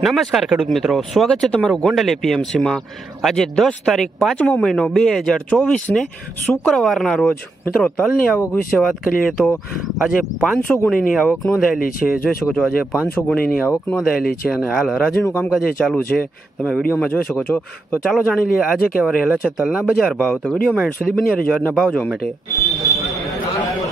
નમસ્કાર ખેડૂત મિત્રો. સ્વાગત છે તમારું ગોંડલ એપીએમસીમાં. આજે દસ તારીખ પાંચમો મહિનો બે હજાર ચોવીસને શુક્રવારના રોજ. મિત્રો, તલની આવક વિશે વાત કરીએ તો આજે પાંચસો ગુણીની આવક નોંધાયેલી છે. જોઈ શકો છો, આજે પાંચસો ગુણીની આવક નોંધાયેલી છે અને હાલ હરાજીનું કામકાજ ચાલુ છે. તમે વિડીયોમાં જોઈ શકો છો. તો ચાલો જાણી લઈએ, આજે કેવા રહેલા છે તલના બજાર ભાવ. તો વિડીયોમાં એન્ડ સુધી બની રહેજો. આજના ભાવ જોવા માટે.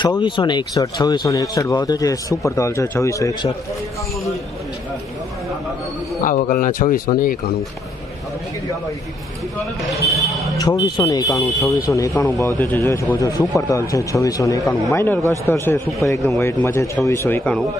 છવ્વીસ છવ્વીસો ને એકસઠ, છવ્વીસો ને એકસઠ ભાવ તો છે. સુપર તલ છે, છવ્વીસો એકસઠ. આ વકલના છવ્વીસો ને એકાણું. છવ્વીસો ને એકાણું, છવ્વીસો ને એકાણું ભાવ તો છે. જોઈ શકો છો, સુપર તલ છે, છવ્વીસો ને એકાણું. માઇનર ગસ્તર છે, સુપર એકદમ વ્હાઇટમાં છે, છવ્વીસો એકાણું.